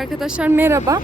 Arkadaşlar merhaba.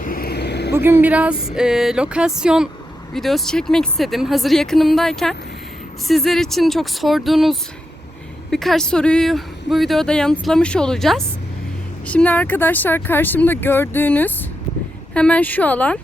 Bugün biraz e, lokasyon videosu çekmek istedim. Hazır yakınımdayken sizler için çok sorduğunuz birkaç soruyu bu videoda yanıtlamış olacağız. Şimdi arkadaşlar karşımda gördüğünüz hemen şu alan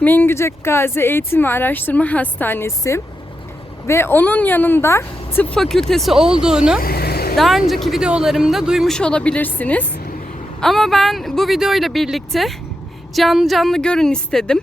Mengücek Gazi Eğitim ve Araştırma Hastanesi ve onun yanında tıp fakültesi olduğunu daha önceki videolarımda duymuş olabilirsiniz. Ama ben bu videoyla birlikte canlı canlı görün istedim.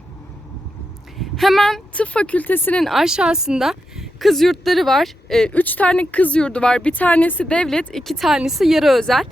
Hemen tıp fakültesinin aşağısında kız yurtları var. Ee, üç tane kız yurdu var. Bir tanesi devlet, iki tanesi yarı özel.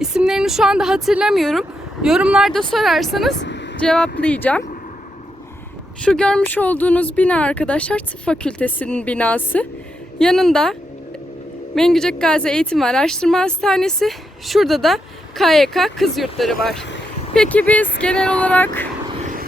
İsimlerini şu anda hatırlamıyorum. Yorumlarda sorarsanız cevaplayacağım. Şu görmüş olduğunuz bina arkadaşlar tıp fakültesinin binası. Yanında Mengücek Gazi Eğitim ve Araştırma Hastanesi. Şurada da KYK kız yurtları var. Peki biz genel olarak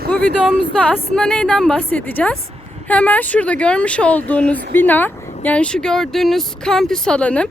bu videomuzda aslında neyden bahsedeceğiz? Hemen şurada görmüş olduğunuz bina, yani şu gördüğünüz kampüs alanı,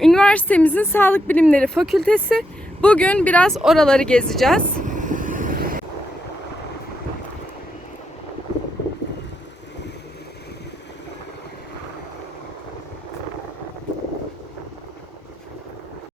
üniversitemizin Sağlık Bilimleri Fakültesi. Bugün biraz oraları gezeceğiz.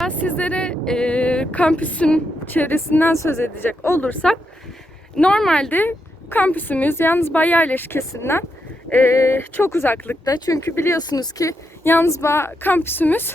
Ben sizlere e, kampüsün çevresinden söz edecek olursak normalde kampüsümüz yalnız Bay yerleşkesinden e, çok uzaklıkta. Çünkü biliyorsunuz ki yalnız Bağ kampüsümüz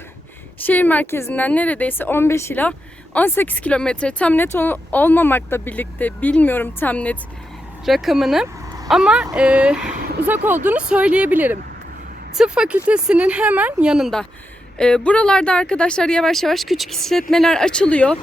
şehir merkezinden neredeyse 15 ila 18 kilometre tam net ol- olmamakla birlikte bilmiyorum tam net rakamını ama e, uzak olduğunu söyleyebilirim. Tıp fakültesinin hemen yanında. Ee, buralarda arkadaşlar yavaş yavaş küçük işletmeler açılıyor.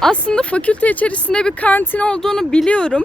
Aslında fakülte içerisinde bir kantin olduğunu biliyorum.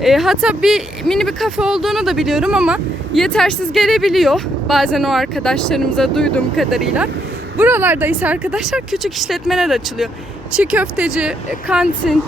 Ee, hatta bir mini bir kafe olduğunu da biliyorum ama yetersiz gelebiliyor bazen o arkadaşlarımıza duyduğum kadarıyla. Buralarda ise arkadaşlar küçük işletmeler açılıyor. Çiğ köfteci, e, kantin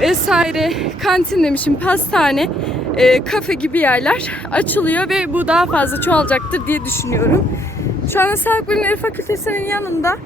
vesaire, kantin demişim pastane, e, kafe gibi yerler açılıyor ve bu daha fazla çoğalacaktır diye düşünüyorum. Şu anda Sağlık Bilimleri Fakültesi'nin yanında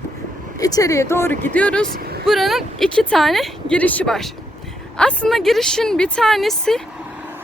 içeriye doğru gidiyoruz. Buranın iki tane girişi var. Aslında girişin bir tanesi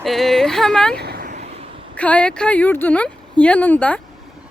e, hemen KYK yurdunun yanında.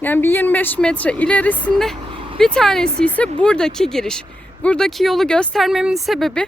Yani bir 25 metre ilerisinde. Bir tanesi ise buradaki giriş. Buradaki yolu göstermemin sebebi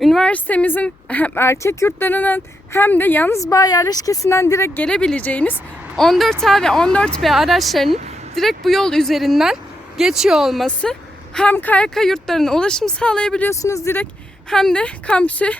üniversitemizin hem erkek yurtlarının hem de yalnız bağ yerleşkesinden direkt gelebileceğiniz 14A ve 14B araçlarının direkt bu yol üzerinden geçiyor olması. Hem KYK yurtlarına ulaşım sağlayabiliyorsunuz direkt hem de kampüse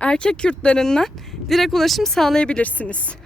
erkek yurtlarından direkt ulaşım sağlayabilirsiniz.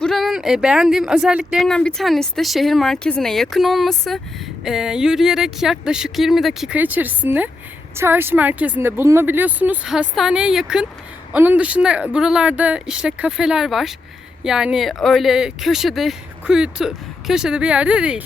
Buranın e, beğendiğim özelliklerinden bir tanesi de şehir merkezine yakın olması. E, yürüyerek yaklaşık 20 dakika içerisinde çarşı merkezinde bulunabiliyorsunuz. Hastaneye yakın. Onun dışında buralarda işte kafeler var. Yani öyle köşede kuytu köşede bir yerde değil.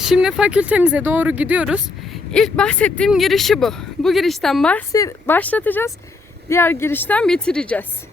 Şimdi fakültemize doğru gidiyoruz. İlk bahsettiğim girişi bu. Bu girişten başlatacağız. Diğer girişten bitireceğiz.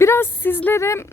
Biraz sizlere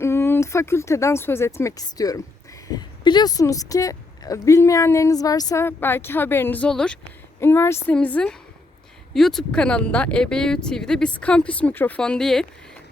fakülteden söz etmek istiyorum. Biliyorsunuz ki bilmeyenleriniz varsa belki haberiniz olur. Üniversitemizin YouTube kanalında EBU TV'de biz Kampüs Mikrofon diye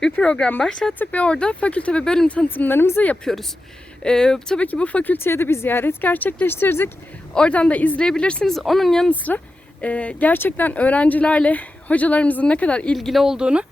bir program başlattık ve orada fakülte ve bölüm tanıtımlarımızı yapıyoruz. Ee, tabii ki bu fakülteye de bir ziyaret gerçekleştirdik. Oradan da izleyebilirsiniz. Onun yanı sıra e, gerçekten öğrencilerle hocalarımızın ne kadar ilgili olduğunu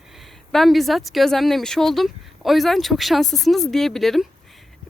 ben bizzat gözlemlemiş oldum. O yüzden çok şanslısınız diyebilirim.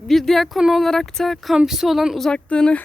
Bir diğer konu olarak da kampüsü olan uzaklığını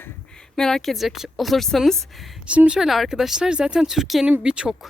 merak edecek olursanız. Şimdi şöyle arkadaşlar zaten Türkiye'nin birçok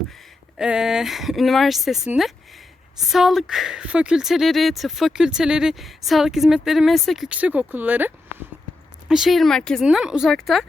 e, üniversitesinde sağlık fakülteleri, tıp fakülteleri, sağlık hizmetleri, meslek yüksek okulları şehir merkezinden uzakta.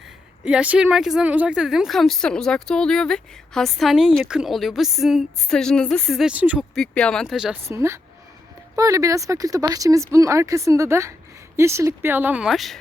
Ya şehir merkezinden uzakta dediğim kampüsten uzakta oluyor ve hastaneye yakın oluyor. Bu sizin stajınızda sizler için çok büyük bir avantaj aslında. Böyle biraz fakülte bahçemiz. Bunun arkasında da yeşillik bir alan var.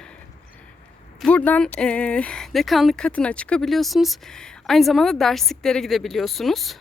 Buradan eee dekanlık katına çıkabiliyorsunuz. Aynı zamanda dersliklere gidebiliyorsunuz.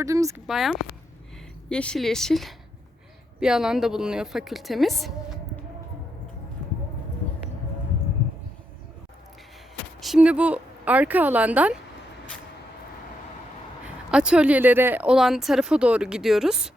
Gördüğümüz gibi bayağı yeşil yeşil bir alanda bulunuyor fakültemiz. Şimdi bu arka alandan atölyelere olan tarafa doğru gidiyoruz.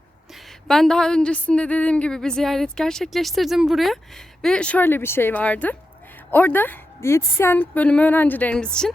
Ben daha öncesinde dediğim gibi bir ziyaret gerçekleştirdim buraya ve şöyle bir şey vardı. Orada diyetisyenlik bölümü öğrencilerimiz için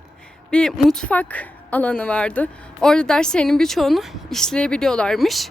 bir mutfak alanı vardı. Orada derslerinin birçoğunu işleyebiliyorlarmış.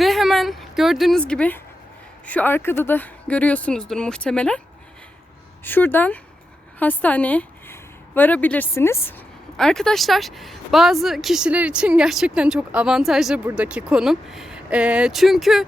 Ve hemen gördüğünüz gibi şu arkada da görüyorsunuzdur muhtemelen. Şuradan hastaneye varabilirsiniz. Arkadaşlar bazı kişiler için gerçekten çok avantajlı buradaki konum. Ee, çünkü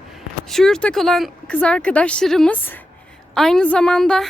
şu yurtta kalan kız arkadaşlarımız aynı zamanda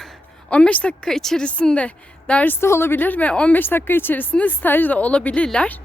15 dakika içerisinde derste olabilir ve 15 dakika içerisinde stajda olabilirler.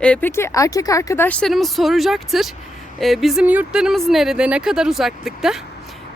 Ee, peki erkek arkadaşlarımız soracaktır. Ee, bizim yurtlarımız nerede, ne kadar uzaklıkta?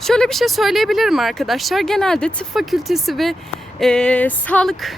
Şöyle bir şey söyleyebilirim arkadaşlar. Genelde tıp fakültesi ve e, sağlık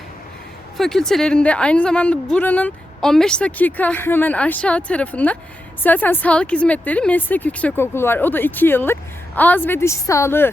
fakültelerinde aynı zamanda buranın 15 dakika hemen aşağı tarafında zaten sağlık hizmetleri meslek yüksekokulu var. O da 2 yıllık ağız ve diş sağlığı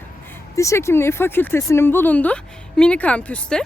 diş hekimliği fakültesinin bulunduğu mini kampüste.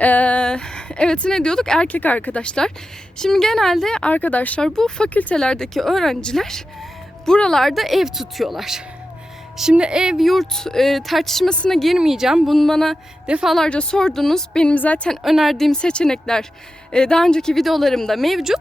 Ee, evet ne diyorduk erkek arkadaşlar. Şimdi genelde arkadaşlar bu fakültelerdeki öğrenciler buralarda ev tutuyorlar. Şimdi ev yurt e, tartışmasına girmeyeceğim. Bunu bana defalarca sordunuz. Benim zaten önerdiğim seçenekler e, daha önceki videolarımda mevcut.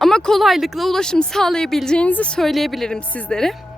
Ama kolaylıkla ulaşım sağlayabileceğinizi söyleyebilirim sizlere.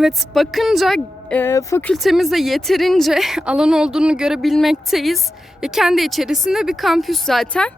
Evet bakınca e, fakültemizde yeterince alan olduğunu görebilmekteyiz. E, kendi içerisinde bir kampüs zaten.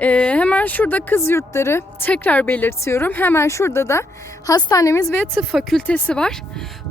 E, hemen şurada kız yurtları tekrar belirtiyorum. Hemen şurada da hastanemiz ve tıp fakültesi var.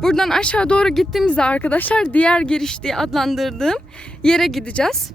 Buradan aşağı doğru gittiğimizde arkadaşlar diğer giriş diye adlandırdığım yere gideceğiz.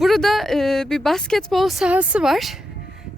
Burada e, bir basketbol sahası var.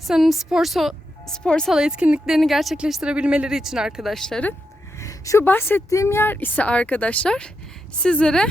Sanırım spor so- sporsal etkinliklerini gerçekleştirebilmeleri için arkadaşları. Şu bahsettiğim yer ise arkadaşlar sizlere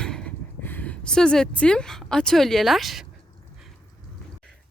söz ettiğim atölyeler.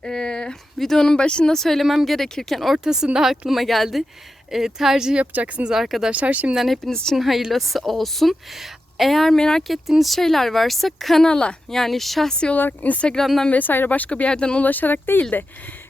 Ee, videonun başında söylemem gerekirken ortasında aklıma geldi. Ee, tercih yapacaksınız arkadaşlar. Şimdiden hepiniz için hayırlısı olsun. Eğer merak ettiğiniz şeyler varsa kanala yani şahsi olarak Instagram'dan vesaire başka bir yerden ulaşarak değil de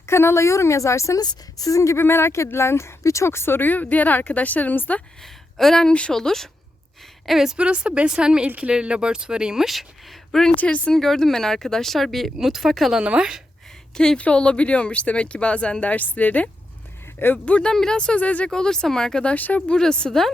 kanala yorum yazarsanız sizin gibi merak edilen birçok soruyu diğer arkadaşlarımız da öğrenmiş olur. Evet burası da beslenme ilkeleri laboratuvarıymış. Buranın içerisini gördüm ben arkadaşlar. Bir mutfak alanı var. Keyifli olabiliyormuş demek ki bazen dersleri. Ee, Buradan biraz söz edecek olursam arkadaşlar burası da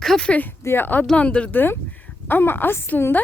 kafe diye adlandırdığım ama aslında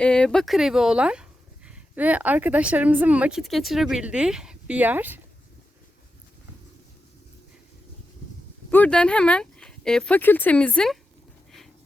e, bakır evi olan ve arkadaşlarımızın vakit geçirebildiği bir yer. Buradan hemen e, fakültemizin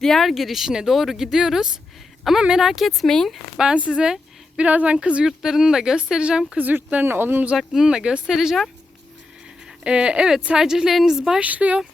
diğer girişine doğru gidiyoruz. Ama merak etmeyin ben size birazdan kız yurtlarını da göstereceğim. Kız yurtlarının olan uzaklığını da göstereceğim. E, evet tercihleriniz başlıyor.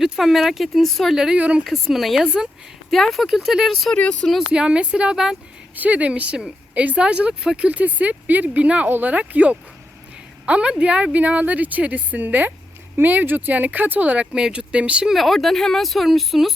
Lütfen merak ettiğiniz soruları yorum kısmına yazın. Diğer fakülteleri soruyorsunuz. Ya mesela ben şey demişim. Eczacılık fakültesi bir bina olarak yok. Ama diğer binalar içerisinde mevcut yani kat olarak mevcut demişim ve oradan hemen sormuşsunuz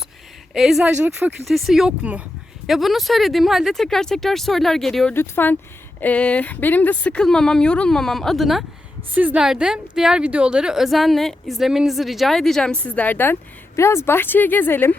"E, eczacılık fakültesi yok mu? Ya bunu söylediğim halde tekrar tekrar sorular geliyor. Lütfen e, benim de sıkılmamam, yorulmamam adına sizler de diğer videoları özenle izlemenizi rica edeceğim sizlerden. Biraz bahçeyi gezelim.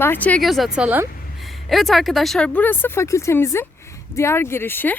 Bahçeye göz atalım. Evet arkadaşlar burası fakültemizin diğer girişi.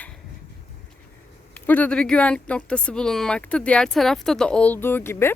Burada da bir güvenlik noktası bulunmakta. Diğer tarafta da olduğu gibi.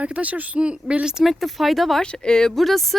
Arkadaşlar şunu belirtmekte fayda var. Ee, burası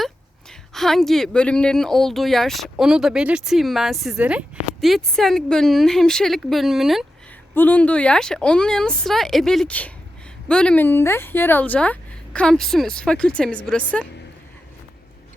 hangi bölümlerin olduğu yer onu da belirteyim ben sizlere. Diyetisyenlik bölümünün, hemşirelik bölümünün bulunduğu yer. Onun yanı sıra ebelik bölümünde yer alacağı kampüsümüz, fakültemiz burası.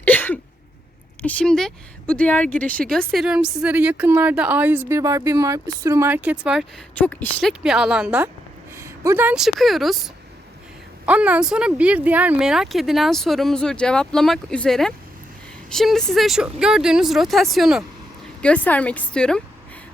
Şimdi bu diğer girişi gösteriyorum sizlere. Yakınlarda A101 var, BİM var, bir sürü market var. Çok işlek bir alanda. Buradan çıkıyoruz. Ondan sonra bir diğer merak edilen sorumuzu cevaplamak üzere şimdi size şu gördüğünüz rotasyonu göstermek istiyorum.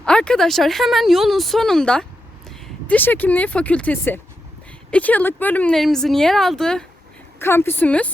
Arkadaşlar hemen yolun sonunda Diş Hekimliği Fakültesi 2 yıllık bölümlerimizin yer aldığı kampüsümüz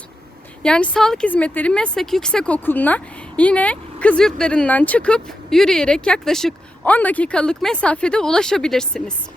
yani Sağlık Hizmetleri Meslek Yüksekokulu'na yine kız yurtlarından çıkıp yürüyerek yaklaşık 10 dakikalık mesafede ulaşabilirsiniz.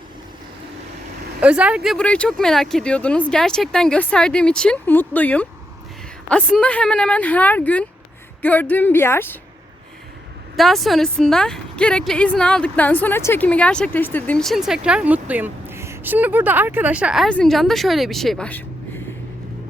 Özellikle burayı çok merak ediyordunuz. Gerçekten gösterdiğim için mutluyum. Aslında hemen hemen her gün gördüğüm bir yer. Daha sonrasında gerekli izni aldıktan sonra çekimi gerçekleştirdiğim için tekrar mutluyum. Şimdi burada arkadaşlar Erzincan'da şöyle bir şey var.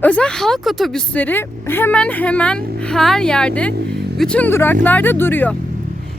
Özel halk otobüsleri hemen hemen her yerde, bütün duraklarda duruyor.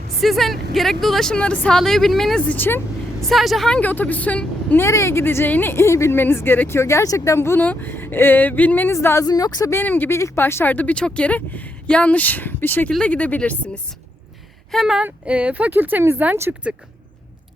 Sizin gerekli ulaşımları sağlayabilmeniz için sadece hangi otobüsün nereye gideceğini iyi bilmeniz gerekiyor. Gerçekten bunu e, bilmeniz lazım. Yoksa benim gibi ilk başlarda birçok yere yanlış bir şekilde gidebilirsiniz. Hemen e, fakültemizden çıktık.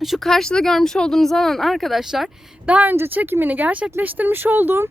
Şu karşıda görmüş olduğunuz alan arkadaşlar daha önce çekimini gerçekleştirmiş olduğum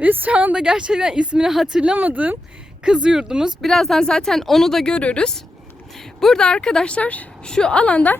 ve şu anda gerçekten ismini hatırlamadığım kız yurdumuz. Birazdan zaten onu da görürüz. Burada arkadaşlar şu alanda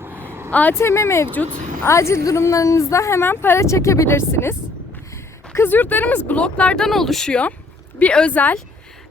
ATM mevcut. Acil durumlarınızda hemen para çekebilirsiniz. Kız yurtlarımız bloklardan oluşuyor. Bir özel,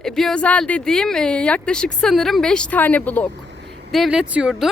e, bir özel dediğim e, yaklaşık sanırım 5 tane blok. Devlet yurdu.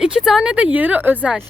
İki tane de yarı özel.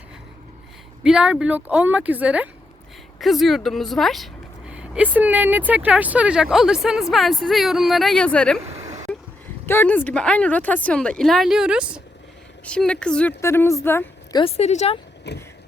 Birer blok olmak üzere kız yurdumuz var. İsimlerini tekrar soracak olursanız ben size yorumlara yazarım. Gördüğünüz gibi aynı rotasyonda ilerliyoruz. Şimdi kız yurtlarımızda göstereceğim.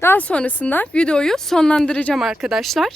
Daha sonrasında videoyu sonlandıracağım arkadaşlar.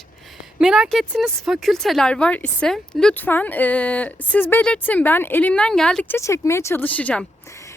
Merak ettiğiniz fakülteler var ise lütfen e, siz belirtin ben elimden geldikçe çekmeye çalışacağım.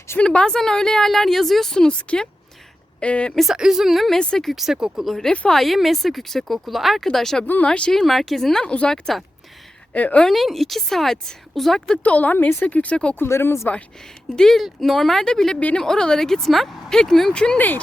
Şimdi bazen öyle yerler yazıyorsunuz ki e, mesela Üzümlü Meslek Yüksekokulu, Refahiye Meslek Yüksekokulu. Arkadaşlar bunlar şehir merkezinden uzakta. Ee, örneğin 2 saat uzaklıkta olan meslek yüksek okullarımız var. Dil normalde bile benim oralara gitmem pek mümkün değil.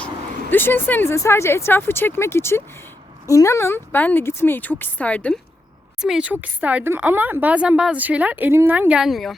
Düşünsenize sadece etrafı çekmek için inanın ben de gitmeyi çok isterdim. Gitmeyi çok isterdim ama bazen bazı şeyler elimden gelmiyor.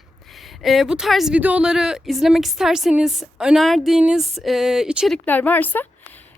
Ee, bu tarz videoları izlemek isterseniz önerdiğiniz e, içerikler varsa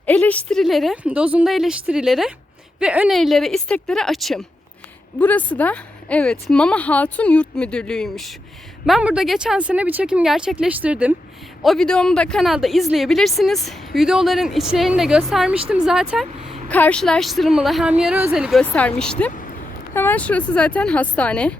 eleştirilere, dozunda eleştirilere ve önerilere, isteklere açım. Burası da evet Mama Hatun Yurt Müdürlüğü'ymüş. Ben burada geçen sene bir çekim gerçekleştirdim. O videomu da kanalda izleyebilirsiniz. Videoların içlerini de göstermiştim zaten. Karşılaştırmalı hem yarı özeli göstermiştim. Hemen şurası zaten hastane.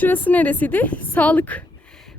Şurası neresiydi? Sağlık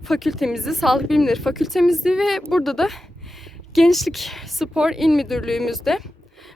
fakültemizdi. Sağlık bilimleri fakültemizdi ve burada da Gençlik Spor İl Müdürlüğümüzde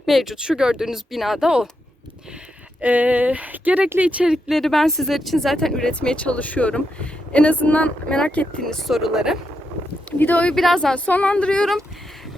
mevcut. Şu gördüğünüz binada o. Ee, gerekli içerikleri ben sizler için zaten üretmeye çalışıyorum. En azından merak ettiğiniz soruları. Videoyu birazdan sonlandırıyorum.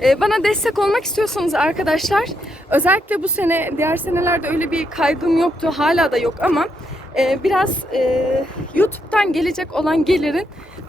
Ee, bana destek olmak istiyorsanız arkadaşlar özellikle bu sene diğer senelerde öyle bir kaygım yoktu hala da yok ama e, biraz e, YouTube'dan gelecek olan gelirin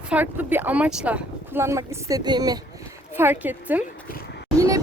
farklı bir amaçla kullanmak istediğimi fark ettim.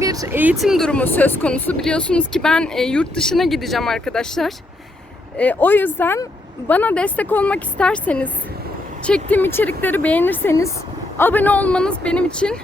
Bir eğitim durumu söz konusu. Biliyorsunuz ki ben e, yurt dışına gideceğim arkadaşlar. E, o yüzden bana destek olmak isterseniz, çektiğim içerikleri beğenirseniz abone olmanız benim için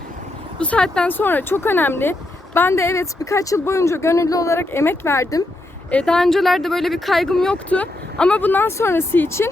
bu saatten sonra çok önemli. Ben de evet birkaç yıl boyunca gönüllü olarak emek verdim. E, daha öncelerde böyle bir kaygım yoktu. Ama bundan sonrası için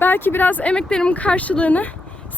belki biraz emeklerimin karşılığını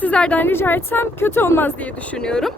sizlerden rica etsem kötü olmaz diye düşünüyorum.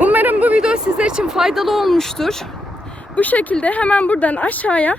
Umarım bu video sizler için faydalı olmuştur. Bu şekilde hemen buradan aşağıya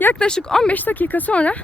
yaklaşık 15 dakika sonra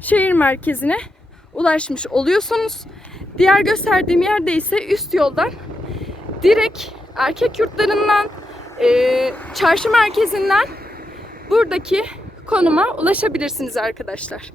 şehir merkezine ulaşmış oluyorsunuz. Diğer gösterdiğim yerde ise üst yoldan direkt erkek yurtlarından, e, çarşı merkezinden buradaki konuma ulaşabilirsiniz arkadaşlar.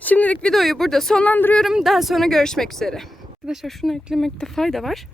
Şimdilik videoyu burada sonlandırıyorum. Daha sonra görüşmek üzere. Arkadaşlar şunu eklemekte fayda var.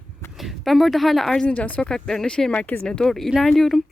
Ben bu arada hala Erzincan sokaklarında şehir merkezine doğru ilerliyorum.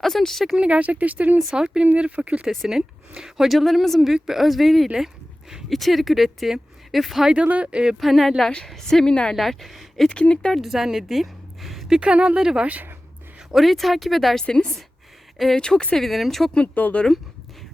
Az önce çekimini gerçekleştirdiğimiz Sağlık Bilimleri Fakültesi'nin hocalarımızın büyük bir özveriyle içerik ürettiği ve faydalı e, paneller, seminerler, etkinlikler düzenlediği bir kanalları var. Orayı takip ederseniz e, çok sevinirim, çok mutlu olurum.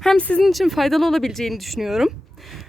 Hem sizin için faydalı olabileceğini düşünüyorum.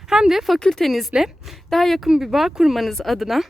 Hem de fakültenizle daha yakın bir bağ kurmanız adına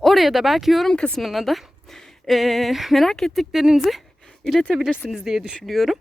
oraya da belki yorum kısmına da e, merak ettiklerinizi iletebilirsiniz diye düşünüyorum.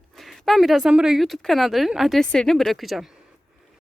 Ben birazdan buraya YouTube kanallarının adreslerini bırakacağım.